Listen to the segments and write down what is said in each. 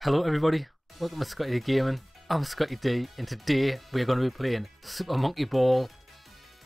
Hello everybody, welcome to Scotty D Gaming. I'm Scotty D and today we're going to be playing Super Monkey Ball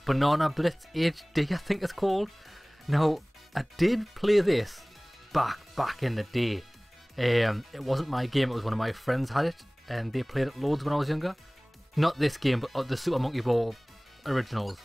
Banana Blitz HD I think it's called. Now I did play this back back in the day. Um, it wasn't my game, it was one of my friends had it and they played it loads when I was younger. Not this game but the Super Monkey Ball originals.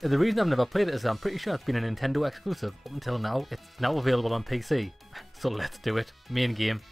The reason I've never played it is I'm pretty sure it's been a Nintendo exclusive up until now. It's now available on PC. So let's do it. Main game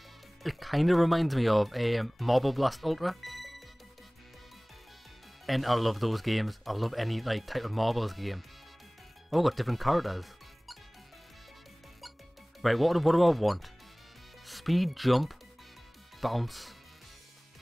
it kind of reminds me of um, Marble Blast Ultra. And I love those games. I love any like type of marbles game. Oh, got different characters. Right, what, what do I want? Speed, jump, bounce,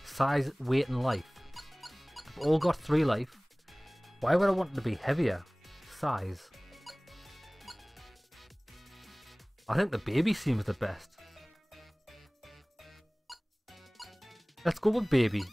size, weight, and life. I've all got three life. Why would I want to be heavier? Size. I think the baby seems the best. Let's go with baby.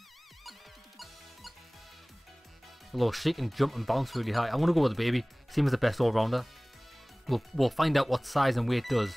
Although she can jump and bounce really high. I'm gonna go with the baby. Seems the best all-rounder. We'll we'll find out what size and weight does,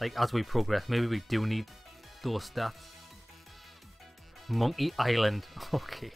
like as we progress. Maybe we do need those stats. Monkey Island. Okay.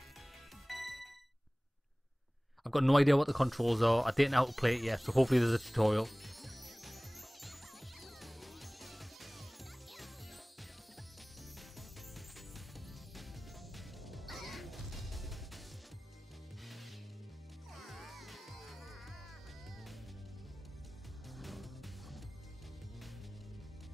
I've got no idea what the controls are. I didn't know how to play it yet, so hopefully there's a tutorial.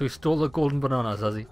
So he stole the golden bananas, has he?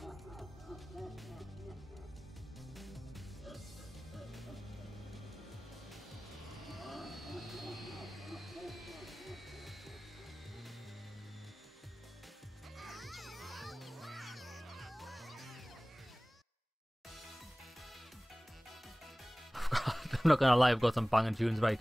I'm not gonna lie, I've got some banging tunes right.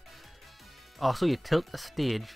Oh, so you tilt the stage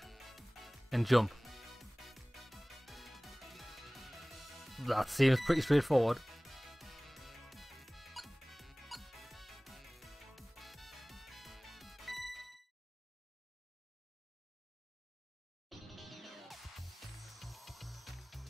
and jump. That seems pretty straightforward.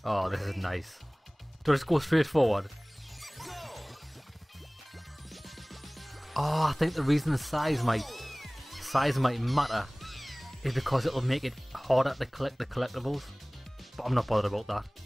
Oh, this is nice. Just go straight forward? Oh, I think the reason the size might size might matter is because it'll make it harder to collect the collectibles. But I'm not bothered about that.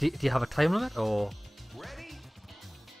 Do, do you have a time limit or? Ready?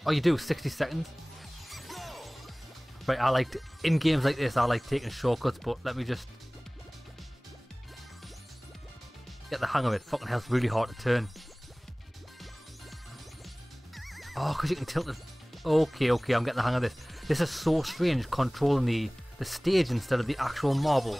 Oh, you do 60 seconds. Right, I like in games like this. I like taking shortcuts, but let me just get the hang of it. Fucking hell, it's really hard to turn. Oh, because you can tilt it. Okay, okay, I'm getting the hang of this. This is so strange, controlling the, the stage instead of the actual marble.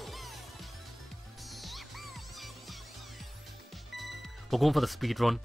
We're going for the speed run.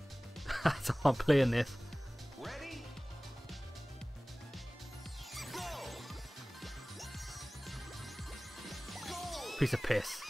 That's how I'm playing this. Piece of piss.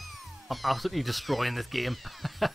I'm absolutely destroying this game.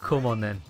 Come on then.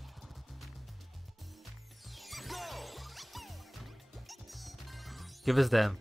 Give us them.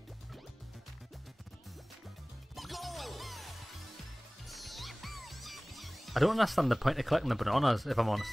I don't understand the point of collecting the bananas, if I'm honest.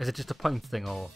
Is it just a point thing, or...?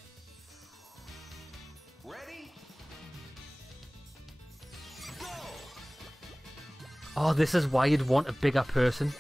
Oh, this is why you'd want a bigger person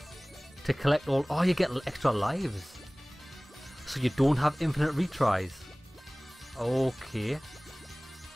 to collect all... Oh, you get extra lives. So you don't have infinite retries. Okay.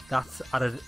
That's added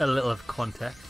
a little of context.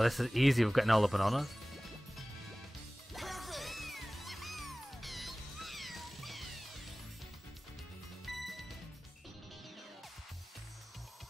Well, this is easy with getting all the bananas.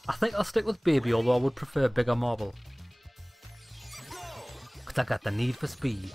I think I'll stick with baby, although I would prefer bigger marble. Because I got the need for speed.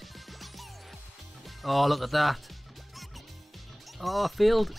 Oh, look at that. Oh, I failed.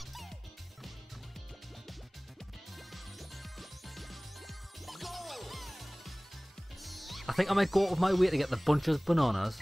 Think I might go out of my way to get the bunches of bananas,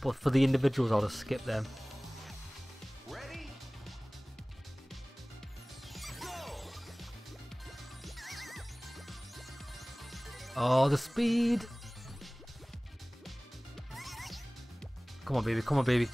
but for the individuals I'll just skip them. Oh, the speed! Come on, baby. Come on, baby.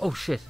Oh, shit.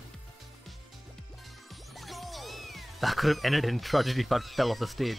That could have ended in tragedy if I fell off the stage.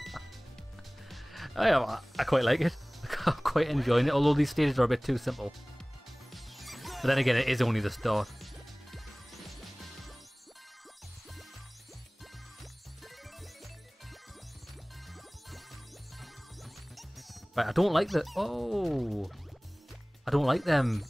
Oh, I, I, I quite like it. I'm quite enjoying it, although these stages are a bit too simple. But then again, it is only the start. Right, I don't like the... Oh! I don't like them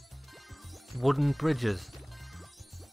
wooden bridges.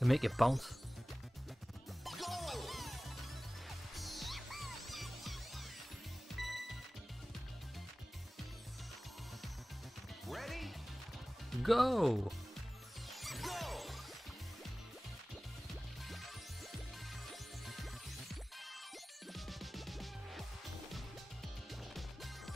They make you bounce.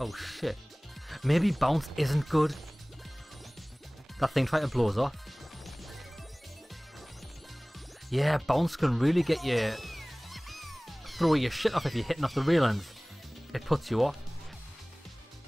Oh shit. Maybe bounce isn't good. That thing trying to blow us off. Yeah, bounce can really get you... Throw your shit off if you're hitting off the railings. It puts you off.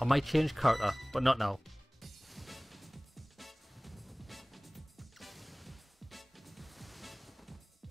I might change character, but not now.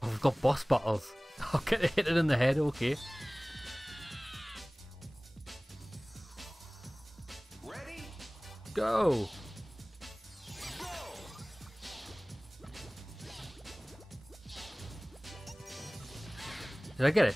Oh, we've got boss battles. I'll get hit it in the head, okay. Go! Did I get it?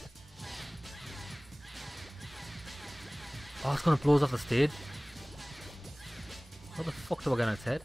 Oh, it's gonna blow us off the stage. How the fuck do I get on its head?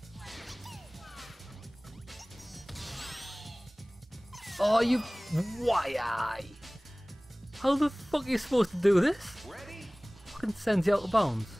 Oh, you... Why? How the fuck are you supposed to do this? Ready? Fucking sends you out of bounds.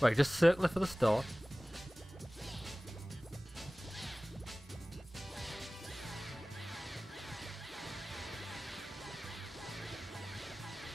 Right, just circle it for the start.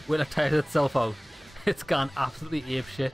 Will it tires itself out? It's gone absolutely ape shit.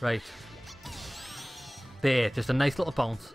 Right. There, just a nice little bounce.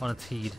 On its head.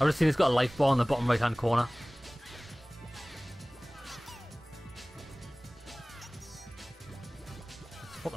I've just seen it's got a life bar in the bottom right hand corner.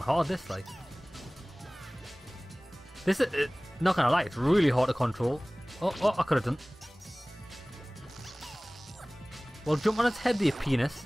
Hard this like. This is, uh, not gonna lie, it's really hard to control. Oh, oh, I could have done. Well, jump on its head, you penis.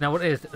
Now what it is,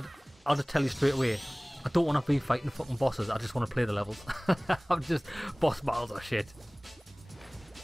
I'll just tell you straight away. I don't want to be fighting fucking bosses, I just want to play the levels. I'm just, boss battles are shit.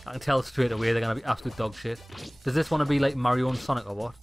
I can tell straight away they're to be absolute dog shit. Does this want to be like Mario and Sonic or what?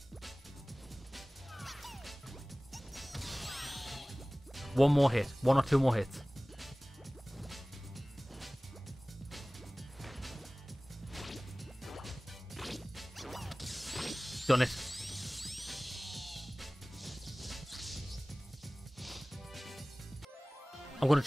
One more hit, one or two more hits.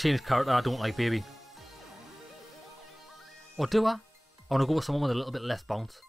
Change character I don't like, baby. Or do I? I want to go with someone with a little bit less bounce.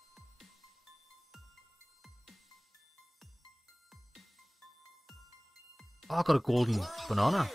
Oh, I got a golden banana.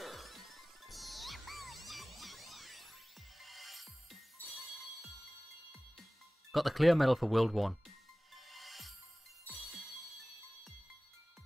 Got the clear medal for World 1.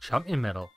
Champion medal.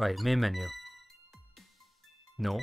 Right, main menu. No.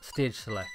Stage select.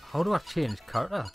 How do I change character?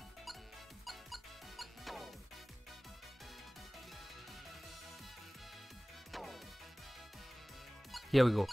Here we go.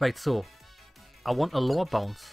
Right, so I want a lower bounce.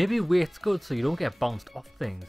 Maybe weight's good so you don't get bounced off things.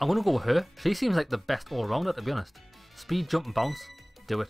I'm gonna go her. She seems like the best all-rounder to be honest. Speed, jump and bounce. Do it.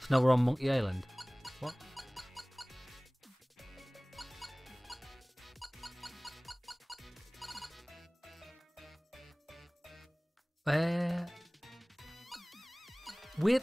So now we're on Monkey Island.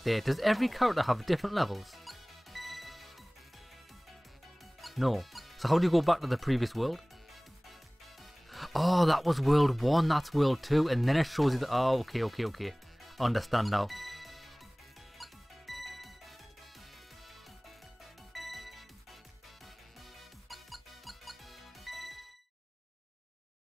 There, does every character have different levels? No. So how do you go back to the previous world? Oh, that was world 1, that's world 2, and then it shows you that... Oh, okay, okay, okay. Understand now.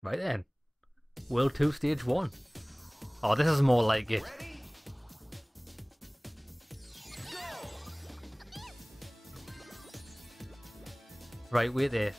Right then. World 2, Stage 1. Oh, this is more like it. Right, wait there.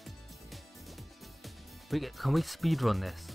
We can we speed run this?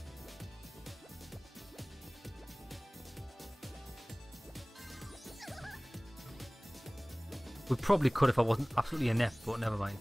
We probably could if I wasn't absolutely inept, but never mind.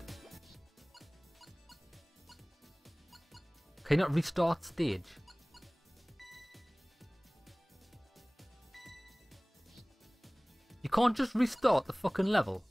Can you not restart stage? You can't just restart the fucking level.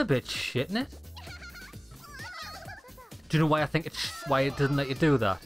A bit shit, isn't it? Do you know why I think it's why it doesn't let you do that?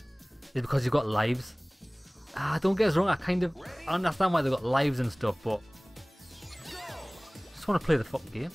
Is because you've got lives. Ah, don't get us wrong. I kind of I understand why they've got lives and stuff, but just want to play the fucking game.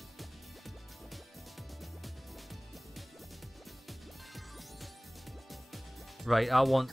Right, I want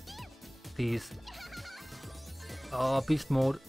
these. Oh, beast mode.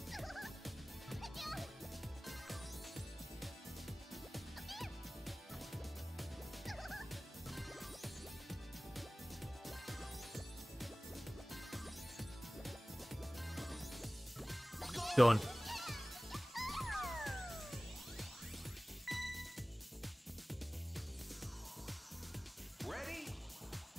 Done.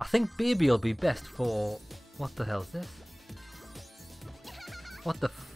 I think baby will be best for what the hell is this? What the? F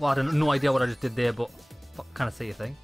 well, I don't no idea what I just did there, but kind of say a thing?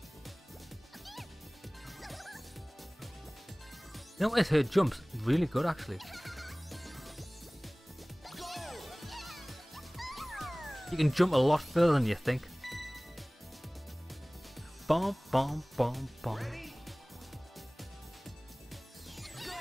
You know, her jumps really good actually. You can jump a lot further than you think. Bum bum. Ready? Go!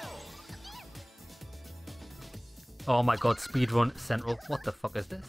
Oh my god, speedrun central. What the fuck is this?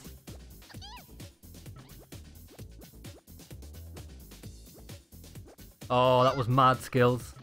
Oh, that was mad skills.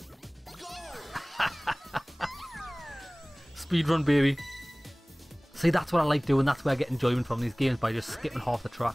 Speedrun, baby. See, that's what I like doing. That's where I get enjoyment from these games by just skipping half the track.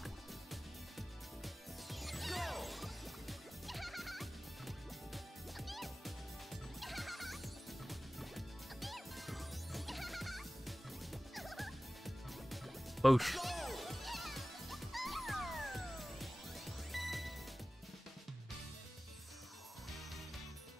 Boosh.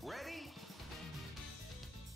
Ready?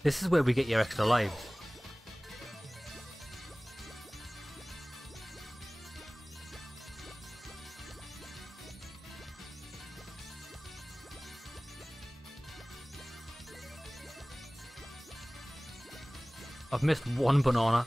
This is where we get your extra lives. I've missed one banana.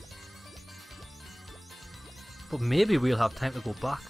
But maybe we'll have time to go back.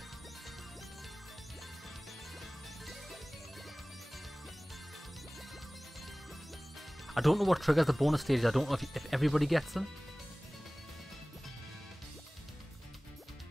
I don't know what triggers the bonus stages. I don't know if, if everybody gets them.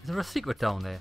Is there a secret down there?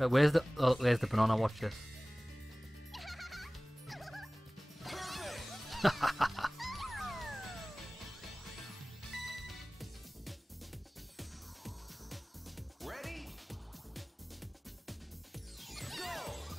Right, where's the... Oh, there's the banana. Watch this.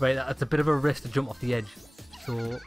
Right, that's a bit of a risk to jump off the edge. So...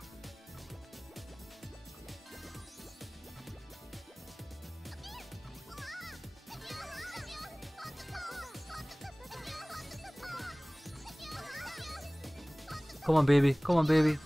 Come on, baby. Come on, baby.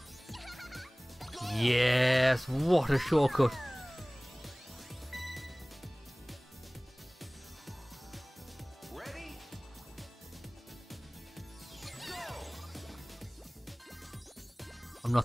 Yes, what a shortcut.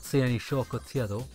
Seeing any shortcuts here though.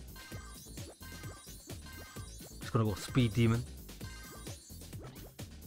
Just gonna go speed demon.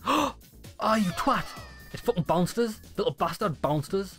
oh, you twat! It's fucking bounced us. Little bastard bounced us.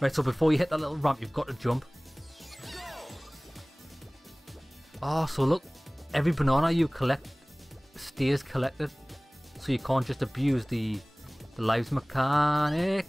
Right, so before you hit that little ramp, you've got to jump. Oh, so look, every banana you collect stays collected. So you can't just abuse the, the lives mechanic.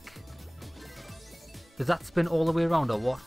Does that spin all the way around or what?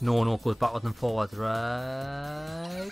No, it goes backwards and forwards, right?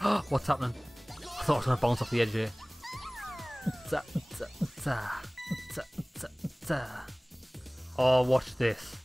Ah, what's happening? I thought I was going to bounce off the edge here. Oh, watch this.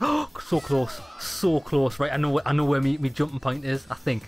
So close, so close. Right, I know, I know where me, jumping point is. I think,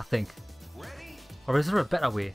I think. Ready? Or is there a better way?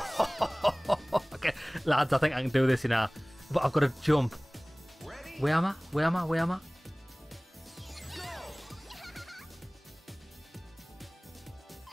okay, lads, I think I can do this, you know. But I've got to jump. Ready? Where am I? Where am I? Where am I?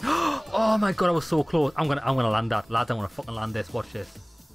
oh my god, I was so close. I'm gonna, I'm gonna land that, lads. I'm gonna fucking land this. Watch this.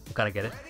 I've gotta get it. Ready?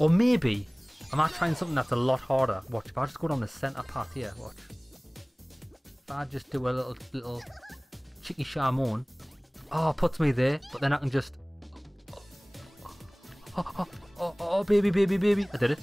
Or maybe am I might try something that's a lot harder. Watch, if I just go down the centre path here, watch. If I just do a little little cheeky Charmon. Oh, puts me there, but then I can just Oh, oh, oh, oh, oh baby, baby, baby. I did it.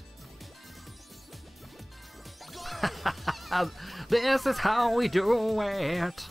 this is how we do it.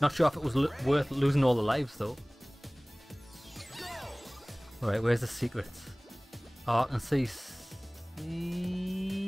Not sure if it was worth losing all the lives though. Right, where's the secrets? Oh, and see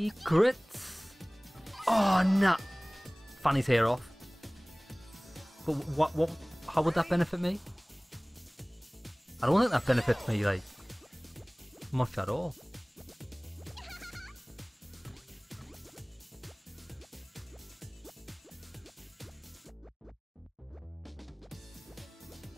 secrets. Oh, no! nah. Fanny's hair off. But what? What? How would that benefit me? I don't think that benefits me like much at all.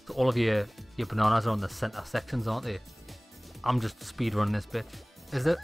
So all of your your bananas are on the center sections, aren't they? I'm just speed running this bit. Is it?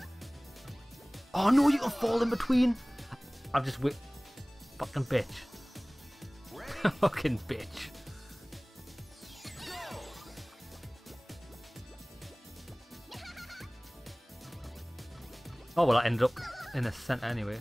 Oh no, you can fall in between. I've just wait. Fucking bitch. Fucking bitch. Oh well, I ended up in the center anyway.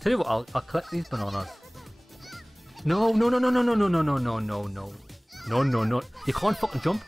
Tell you what, I'll, I'll collect these bananas. No, no, no, no, no, no, no, no, no, no, no, no, no, no. You can't fucking jump.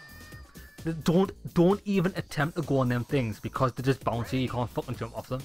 Don't, don't even attempt to go on them things because they're just bouncy. You can't fucking jump off them.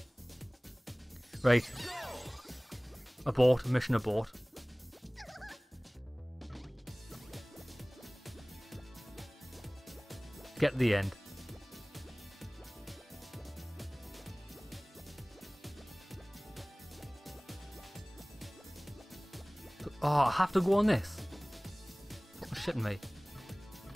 Right. Abort. Mission abort. Get to the end. Oh, I have to go on this. Fucking shitting me.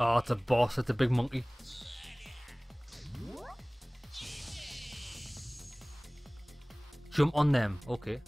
Ah, oh, it's a boss. It's a big monkey. Jump on them. Okay.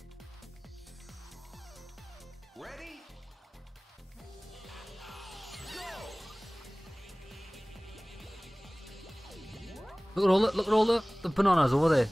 At all the look at all the, the bananas over there.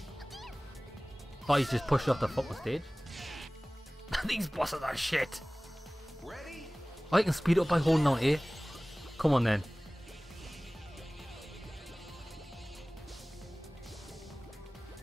Oh, he's just pushed off the fucking stage. These bosses are shit. Ready? Oh, you can speed up by holding down A. Eh? Come on then.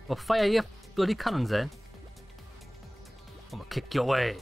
Well, fire your bloody cannons then. I'm gonna kick your ass.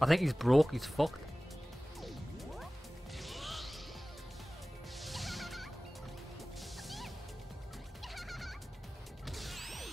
I think he's broke, he's fucked.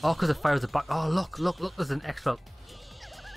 Oh, because it fires it back. Oh, look, look, look, there's an extra.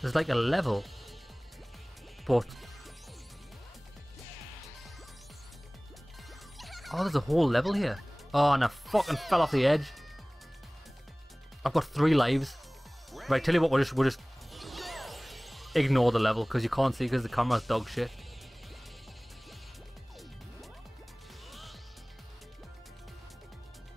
There's like a level. But. Oh, there's a whole level here. Oh, and I fucking fell off the edge. I've got three lives. Right, tell you what, we'll just, we'll just ignore the level because you can't see because the camera's dog shit.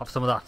Have some of that.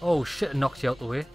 Oh shit, it knocked you out the way.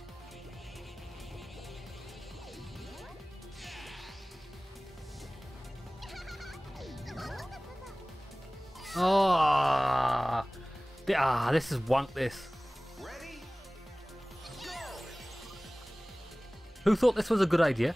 Wank. This. Ready? Who thought this was a good idea?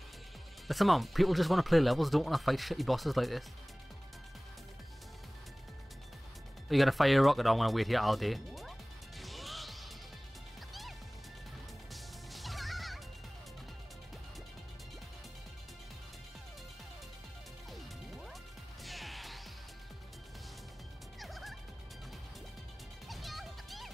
Listen, man, people just want to play levels, don't want to fight shitty bosses like this. Are you gonna fire a rocket? I don't want to wait here all day.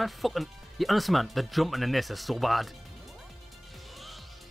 Can't fucking. You understand, man? The jumping in this is so bad.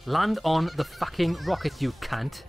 Land on the fucking rocket, you can't.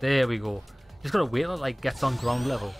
There we go. Just gotta wait till it like gets on ground level.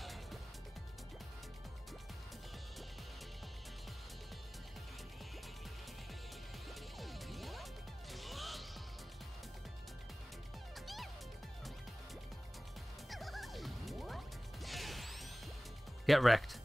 Get wrecked.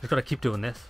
Just gotta keep doing this.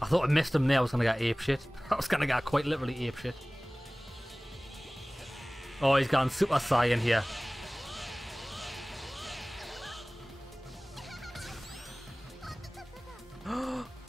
I thought I missed him there. I was gonna get ape shit. I was gonna get quite literally ape shit. Oh, he's gone super saiyan here.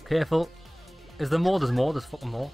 Careful. Is there more? There's more. There's fucking more.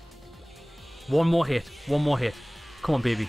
One more hit. One more hit. Come on, baby.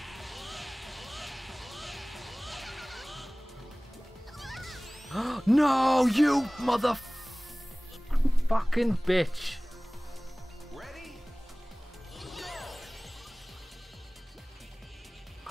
no, you mother fucking bitch. Ready?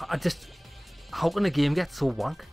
I just... How can a game get so wank?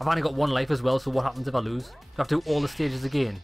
I've only got one life as well, so what happens if I lose? Do I have to do all the stages again?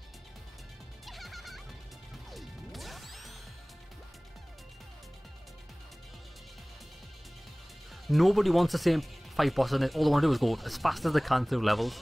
Nobody wants the same fight boss. All they want to do is go as fast as they can through levels.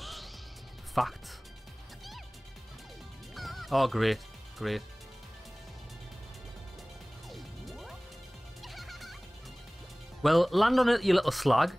Fact. Oh, great. Great. Well, land on it, you little slag.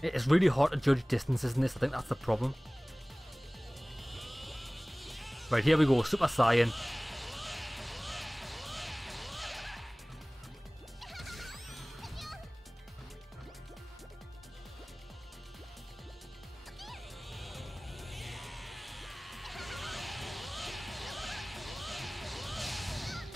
It's really hard to judge distances in this, I think that's the problem. Right, here we go, Super Saiyan.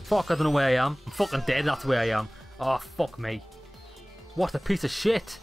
Fuck, I don't know where I am. I'm fucking dead, that's where I am. Oh, fuck me. What a piece of shit.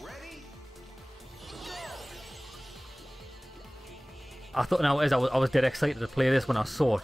I thought now as I was, I was dead excited to play this when I saw it.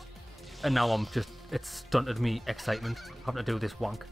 And now I'm just, it's stunted me excitement having to do this wank.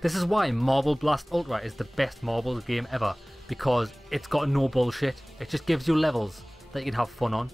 This is why Marble Blast Ultra is the best marbles game ever. Because it's got no bullshit. It just gives you levels that you can have fun on.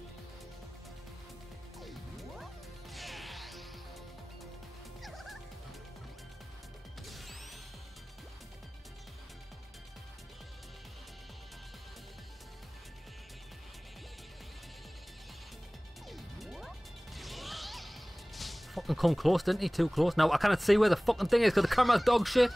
Come close, didn't he? Too close. Now I can't see where the fucking thing is because the camera's dog shit.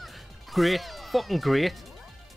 Great. Fucking great.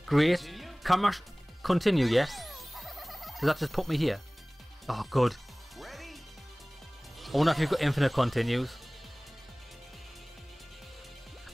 Great. Camera continue, yes. Does that just put me here? Oh, good. I wonder if you've got infinite continues.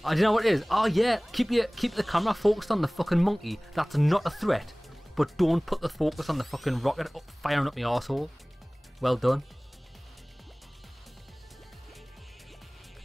Oh, do you know what it is? Oh yeah, keep your keep the camera focused on the fucking monkey. That's not a threat. But don't put the focus on the fucking rocket up, firing up my arsehole. Well done.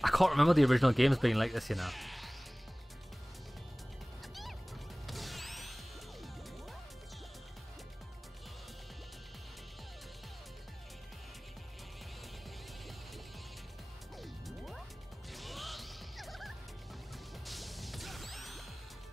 I can't remember the original games being like this, you know.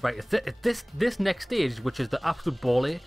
Right, thi- this this next stage, which is the absolute ball ache.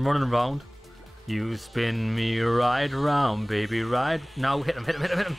I'm running around. You spin me right round, baby, right. Now hit him, hit him, hit him, hit him.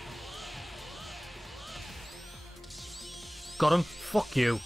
Got him. Fuck you.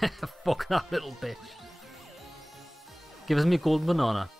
Fuck that little bitch. Give us me golden banana.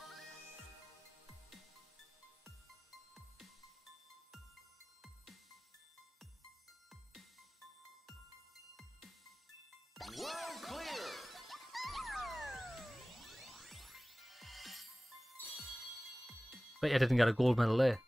Didn't get a gold medal there.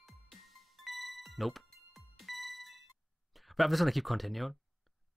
Nope. Right, I'm just gonna keep continuing.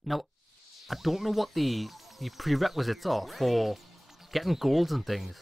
Now, I don't know what the, the prerequisites are for getting golds and things.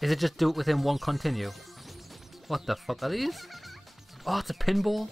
Is it just do it within one continue? What the fuck are these? Oh, it's a pinball.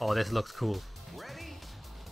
Oh, this looks cool.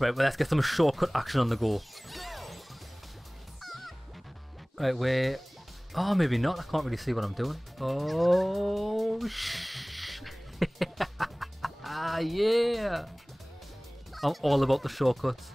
Right, well, let's get some shortcut action on the go. Right, where... Oh, maybe not. I can't really see what I'm doing. Oh, sh... yeah! I'm all about the shortcuts.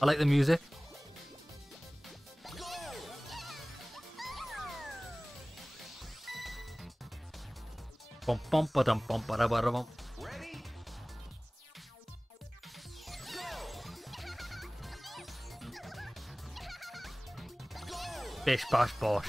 I like the music. Bum bum ba dum bum ba ba. Bish bash bosh.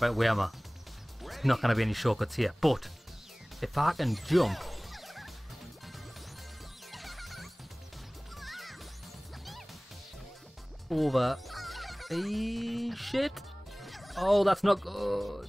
Right, where am I? There's not going to be any shortcuts here. But, if I can jump... Over... Eh. Oh, that's not good.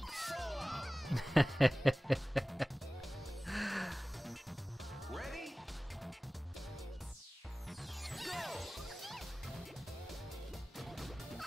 Ready?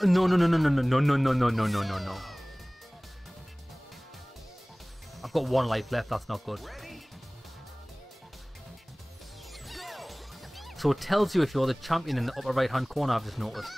No, no, no, no, no, no, no, no, no, no, no, no, no. I've got one life left, that's not good. So it tells you if you're the champion in the upper right hand corner, I've just noticed.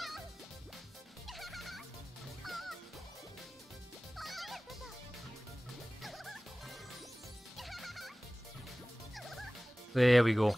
There we go.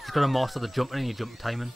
Just gotta master the jumping and your jump timing.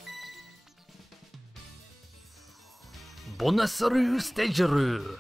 Bonasaru Stageru!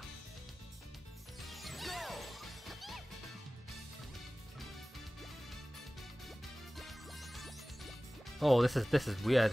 Oh, this is this is weird.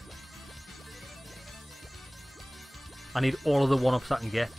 I need all of the one-ups I can get.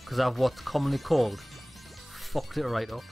Because I've what's commonly called fucked it right up.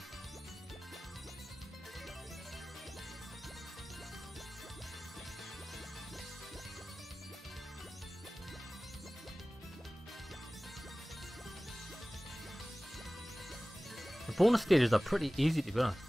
Bonus stages are pretty easy to be honest.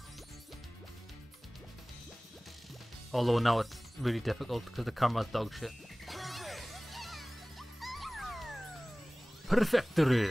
Although now it's really difficult because the camera's dog shit. Perfectory!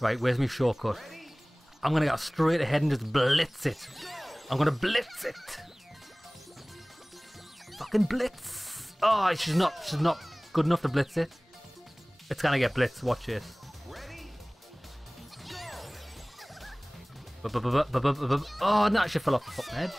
Right, where's my shortcut? I'm gonna go straight ahead and just blitz it. I'm gonna blitz it. Fucking blitz. Oh, she's not, she's not good enough to blitz it. It's gonna get blitz. Watch this. Oh, no, should fell off the fucking edge.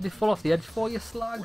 Did fall off the edge for you, slag?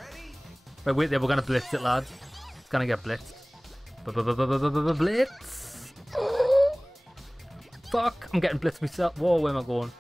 Right, wait there, we're gonna blitz it, lads. It's gonna get blitzed. Blitz! Fuck, I'm getting blitzed myself. Whoa, where am I going?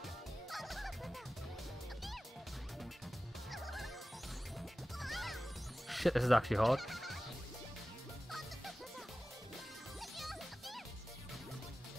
Shit, this is actually hard.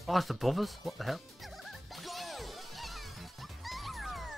Oh, it's above us? What the hell?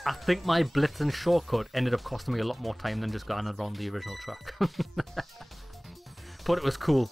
I think my blitz and shortcut ended up costing me a lot more time than just going around the original track. but it was cool.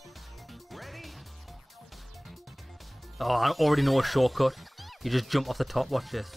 Oh, I already know a shortcut. You just jump off the top, watch this.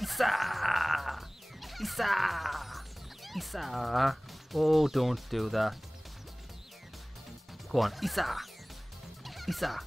Isa! Isa! Isa! Oh, don't do that. Go on, Isa! Isa!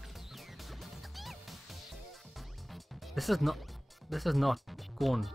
This is not... This is not going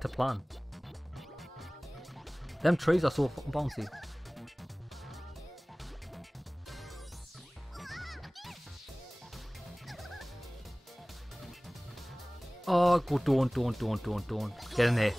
to plan. Them trees are so fucking bouncy. Oh, go, don't, don't, don't, don't, don't. Get in there.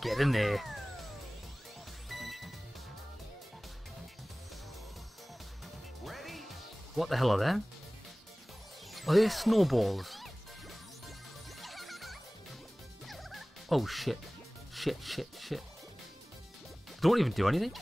Get in there. What the hell are them? Are they snowballs? Oh shit. Shit, shit, shit. Don't even do anything?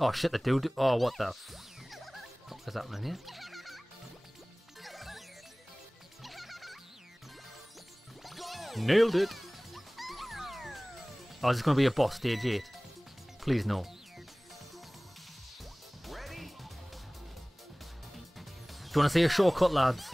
Oh shit, the do- Oh, what the fuck is happening here? Nailed it! Oh, is this gonna be a boss stage 8? Please no. Do you want to see a shortcut, lads?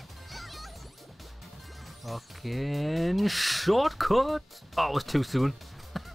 Fucking shortcut! Oh, it was too soon.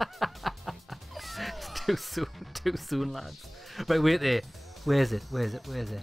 it's too soon, too soon, lads. Right, wait there. Where is it? Where is it? Where is it?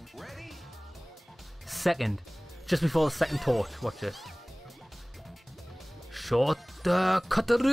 Second. Just before the second torch. Watch this. Short uh, cutteroo!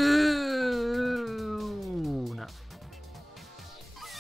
No.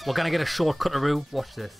We're gonna get a short cutteroo. Watch this.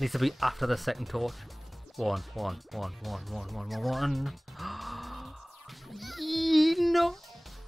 Needs to be after the second torch. One, one, one, one, one, one, one, one. No.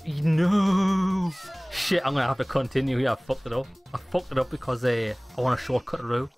No. Shit, I'm gonna have to continue here. I fucked it up. I fucked it up because uh, I want a shortcut through.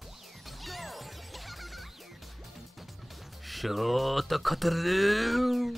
Short the through.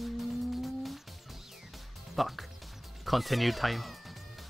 Fuck. Continue time.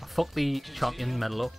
I fucked the champion medal up.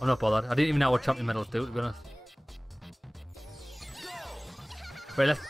I'm not bothered. I didn't even know what champion medals do, to be honest. Right, let's.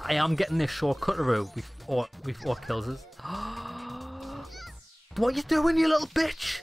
I, am getting this shortcut through before before it kills us. what are you doing, you little bitch?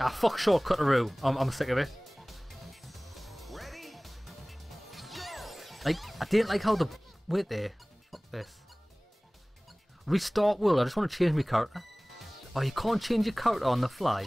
Ah, fuck shortcut through. I'm, I'm sick of it. Like, I didn't like how the. Wait there. Fuck this. Restart world. I just want to change my character. Oh, you can't change your character on the fly.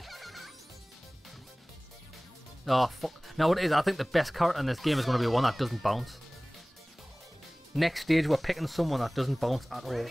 Oh, fuck. Now, what it is, I think the best character in this game is going to be one that doesn't bounce. Next stage, we're picking someone that doesn't bounce at all.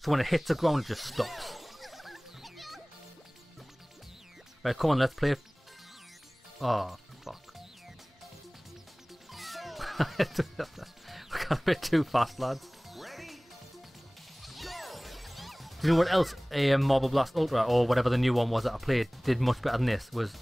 So when it hits the ground, it just stops. Right, come on, let's play. Oh, fuck. we got a bit too fast, lads. Do you know what else a Marble Blast Ultra or whatever the new one was that I played did much better than this was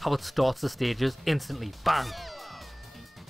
how it starts the stages instantly. Bang!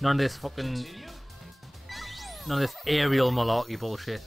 None of this fucking none of this aerial malarkey bullshit.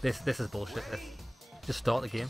This this is bullshit. This. Just start the game.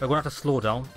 We're gonna have to slow down.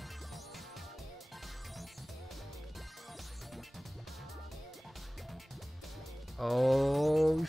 Oh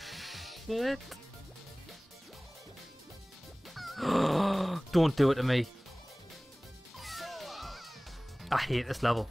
shit! Don't do it to me. I hate this level.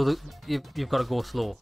So the, you've, you've got to go slow.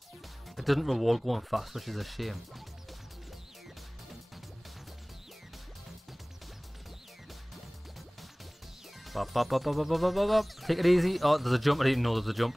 It doesn't reward going fast, which is a shame. Bop, bop, bop, bop, bop, bop, bop, bop. Take it easy. Oh, there's a jump. I didn't know there's a jump.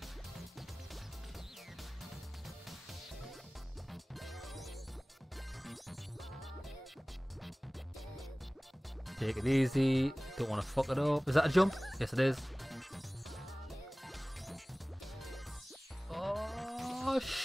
Take it easy. Don't want to fuck it up. Is that a jump? Yes, it is.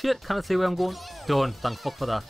Shit! Can't see where I'm going. Done. Thank fuck for that.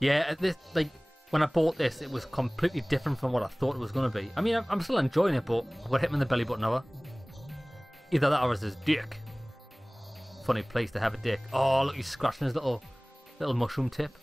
Yeah, this like when I bought this, it was completely different from what I thought it was going to be. I mean, I'm, I'm still enjoying it, but I got hit in the belly button over. Either that or it's his dick. Funny place to have a dick. Oh, look, he's scratching his little little mushroom tip.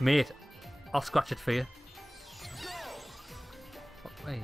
Mate, I'll scratch it for you. Me.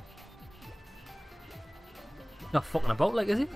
Not fucking about, like, is he?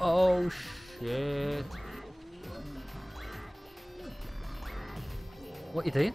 Oh shit. What you doing?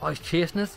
Oh, he's chasing us.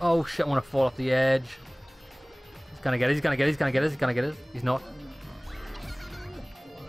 Oh shit, I want to fall off the edge. He's gonna get it, he's gonna get it, he's gonna get it, he's gonna get it. He's not.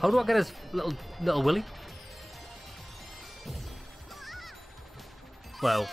How do I get his little little willy? Well,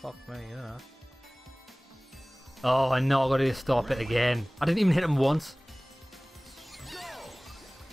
fuck me, know. Oh, I know I gotta stop it again. I didn't even hit him once.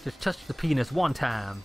Just touch the penis one time.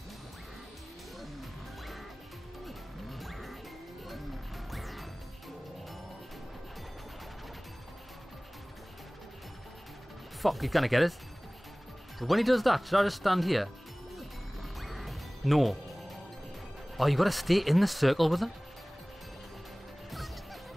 Fuck, he's gonna get it. But when he does that, should I just stand here? No. Oh, you gotta stay in the circle with him?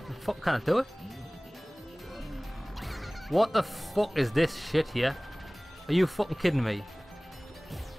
The fuck can I do it? What the fuck is this shit here? Are you fucking kidding me?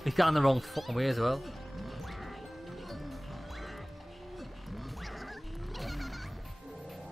He's got the wrong fucking way as well.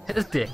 Hit his dick.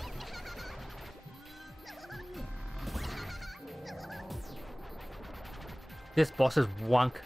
This boss is wank.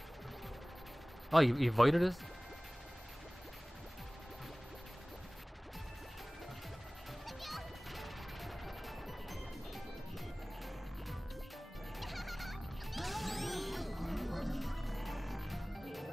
Oh, you, you avoided us?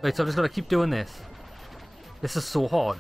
Wait, so I'm just gonna keep doing this. This is so hard.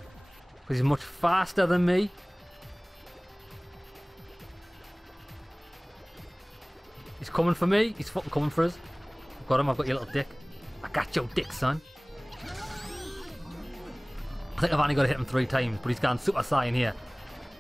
Because he's much faster than me. He's coming for me. He's fucking coming for us. I've got him. I've got your little dick. I got your dick, son. I think I've only got to hit him three times, but he's gone super saiyan here.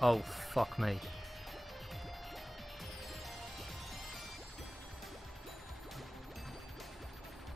Oh, fuck me.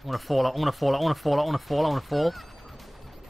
I want to fall out. I want to fall out. I want to fall out. I want to fall. I want to fall.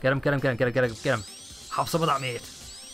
Get him, get him, get him, get him, get him, get him. Have some of that, mate.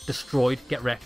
Destroyed. Get wrecked.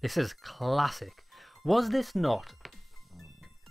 This is classic. Was this not?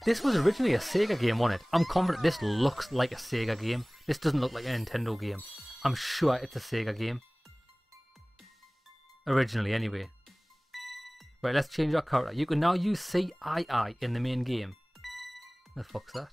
This was originally a Sega game, wasn't it? I'm confident this looks like a Sega game. This doesn't look like a Nintendo game. I'm sure it's a Sega game. Originally, anyway. Right, let's change our character. You can now use CII in the main game. The fuck's that?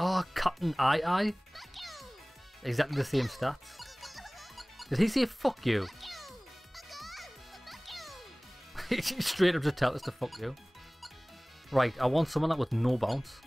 Ah, oh, Captain AiAi? Exactly the same stats. Did he say fuck you? he straight up just tell us to fuck you. Right, I want someone that with no bounce.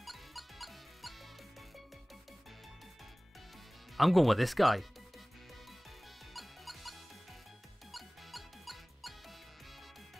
I'm going with this guy.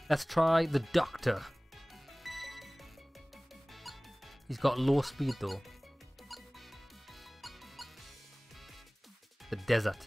Let's try the Doctor. He's got low speed though. Desert.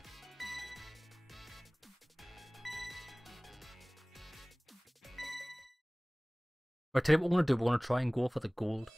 Right, you what we're going to do. We're going to try and go for the gold.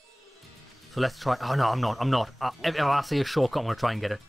So let's try... Oh, no, I'm not. I'm not. Uh, if, if I see a shortcut, I'm going to try and get it.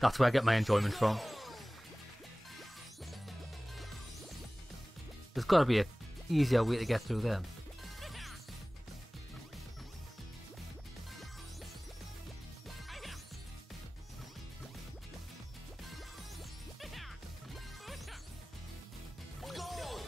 That's where I get my enjoyment from. There's got to be a easier way to get through them.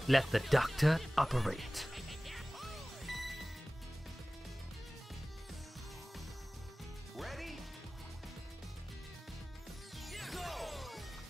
Let the doctor operate. Ready?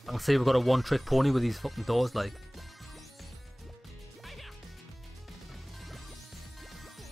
I can see we've got a one-trick pony with these fucking doors, like.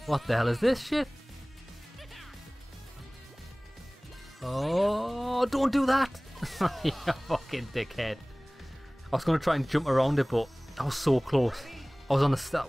What the hell is this shit? Oh, don't do that! you fucking dickhead. I was going to try and jump around it, but I was so close. I was on the step.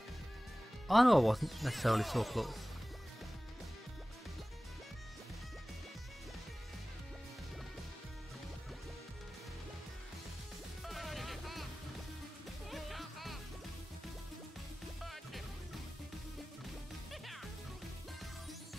I know I wasn't necessarily so close.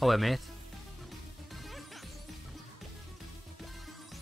Oh, wait, mate.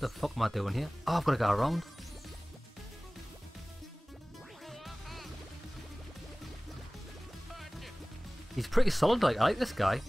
The fuck am I doing here? Oh, I've got to go around. Pretty solid, like, I like this guy.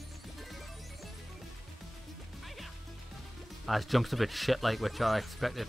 Ah, his jump's a bit shit like which I expected.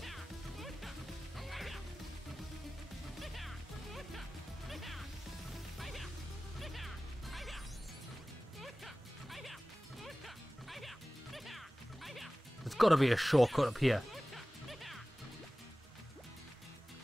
There's got to be a shortcut up here.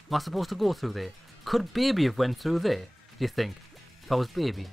Am I supposed to go through there? Could baby have went through there? Do you think? If I was baby?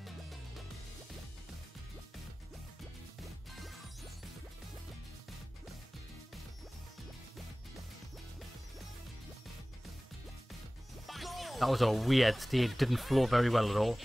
Was a weird stage, didn't flow very well at all.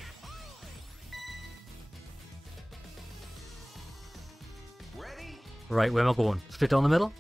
Right, where am I going? Straight down the middle?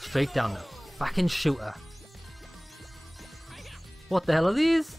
Straight down the fucking shooter. What the hell are these?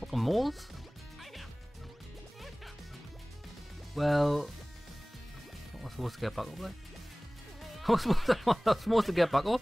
Fucking moles? Well, am I supposed to get back up like? Am I supposed to, am I supposed to get back up?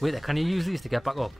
Wait there, can you use these to get back up?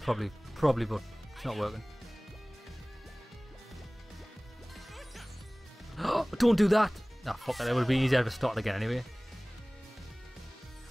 Probably, probably, but it's not working. Don't do that! Ah, fuck it, it would be easier to start again anyway.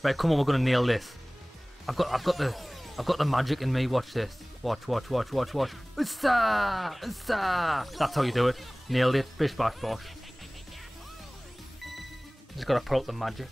Right, come on, we're gonna nail this. I've got, I've got the, I've got the magic in me. Watch this. Watch, watch, watch, watch, watch. Ussa, ussa. That's how you do it. Nailed it. Bish bash bosh. Just gotta put out the magic.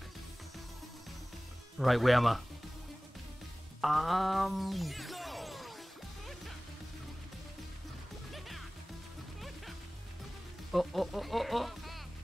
Right, where am I? Um. Oh, oh, oh, oh, oh.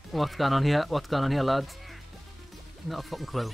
What's going on here? What's going on here, lads? Not a fucking clue.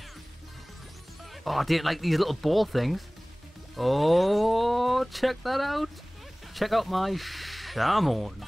Oh, I didn't like these little ball things. Oh, check that out. Check out my Shamon.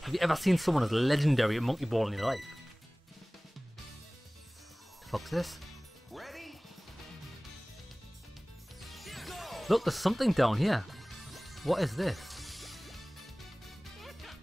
Have you ever seen someone as legendary at Monkey Ball in your life? Fuck's this? Look, there's something down here. What is this?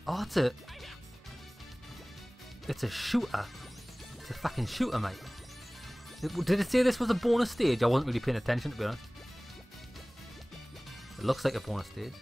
Oh, it's a... It's a shooter. It's a fucking shooter, mate. Did- it say this was a bonus stage? I wasn't really paying attention, to be honest. It looks like a bonus stage.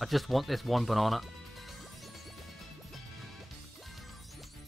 I just want this one banana.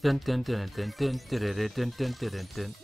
Dun dun dun dun dun dun dun dun dun dun dun dun.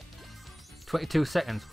22 seconds.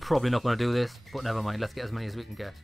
Probably not going to do this, but never mind. Let's get as many as we can get.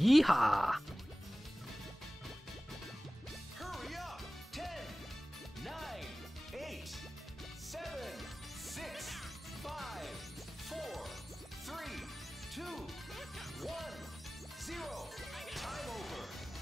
Yeehaw!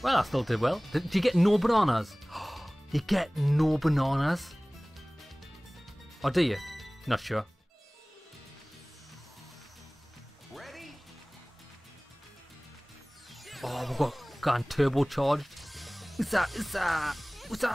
Well, I still did well. Did, did you get no bananas? you get no bananas? Or do you? Not sure. Ready? Oh, we've got gone turbocharged. Usa, usa, usa.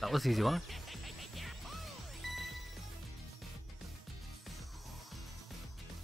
That was easy one.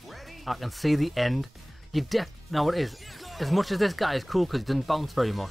Ready? I can see the end. You def now it is. As much as this guy is cool because he doesn't bounce very much.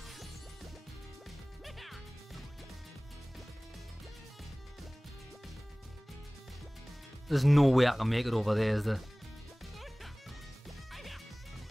There's no way I can make it over there, is there?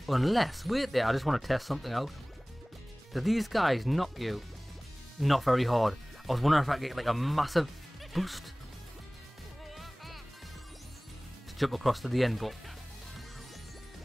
Unless, wait there, I just want to test something out. Do these guys knock you? Not very hard. I was wondering if I could get like a massive boost to jump across to the end, but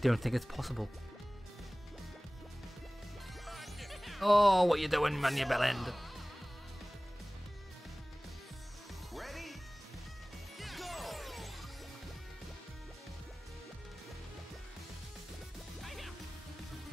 don't think it's possible. Oh, what you doing, man, you bell end? Ready? Go!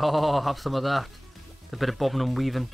Oh, have some of that. A bit of bobbing and weaving.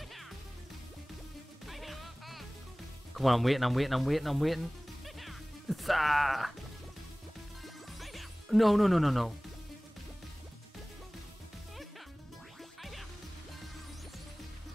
Come on, I'm waiting, I'm waiting, I'm waiting, I'm waiting. Ah. No, no, no, no, no.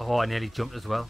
Oh, I nearly jumped as well.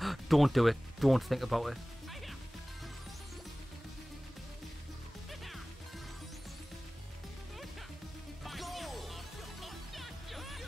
Don't do it. Don't think about it.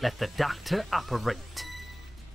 Let the doctor operate.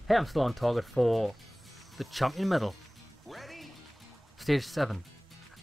Hey, I'm still on target for the champion medal. Ready? Stage 7.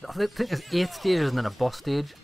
I think there's 8 stages and then a boss stage.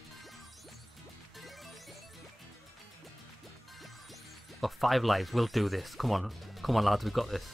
Got 5 lives, we'll do this. Come on, come on lads, We've got this.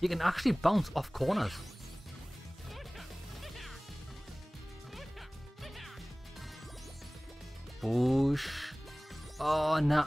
You can actually bounce off corners. Boosh. Oh, nah.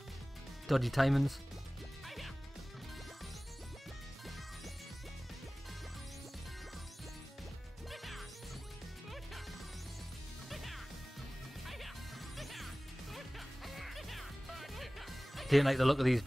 Dodgy timings. Didn't like the look of these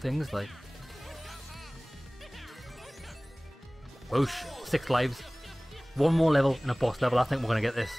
things, like. Whoosh. Six lives. One more level and a boss level. I think we're gonna get this.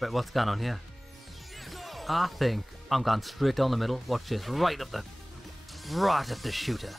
Wait, what's going on here? I think I'm going straight down the middle. Watch this. Right up the... Right at the shooter.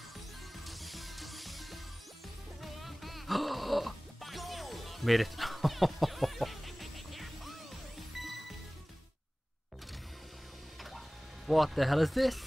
Made it. what the hell is this?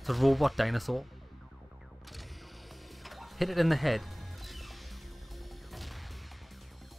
It's a robot dinosaur. Hit it in the head.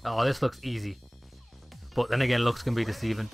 Oh, this looks easy. But then again, looks can be deceiving.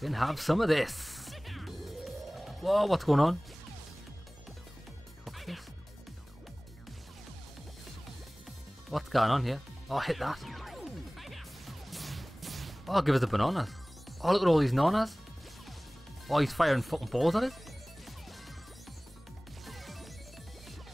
Can have some of this. Whoa, what's going on? What's? What's going on here? Oh, hit that. Oh, give us the bananas. Oh, look at all these nonas. Oh, he's firing fucking balls at us.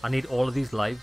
I need all of these lives.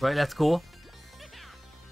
Right, let's go.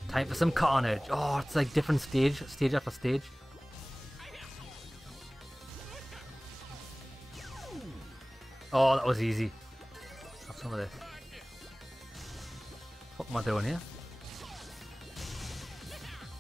Time for some carnage. Oh, it's like different stage, stage after stage. Oh, that was easy. Have some of this. What am I doing here?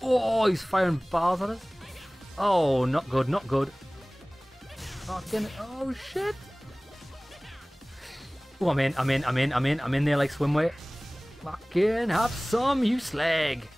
Oh, he's firing bars at us. Oh, not good, not good. Oh, Fucking, oh shit. Oh, I'm in, I'm in, I'm in, I'm in, I'm in there like swimwear. Fucking have some, you slag.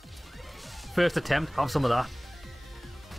First attempt, have some of that.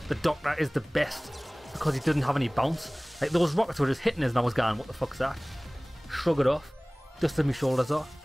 The Doctor is the best because he didn't have any bounce. Like those rockets were just hitting us and I was going, what the fuck's that? Shrug it off. Dusted my shoulders off.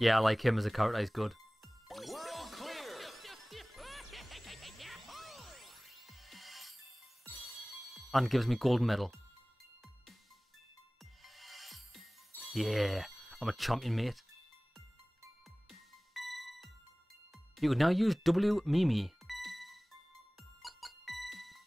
Yeah, I like him as a character, he's good. And gives me gold medal. Yeah, I'm a champion, mate. You can now use W MeeMee.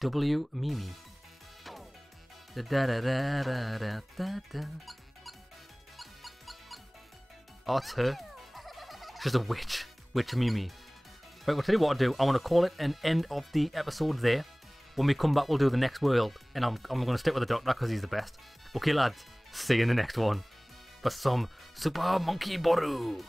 W MeeMee. Da da da da da da da. Oh, it's her. She's a witch. Witch MeeMee. Right, we'll tell you what I'll do. I want to call it an end of the episode there. When we come back, we'll do the next world. And I'm, I'm going to stick with the Doctor because he's the best. Okay, lads. See you in the next one. For some Super Monkey Boru.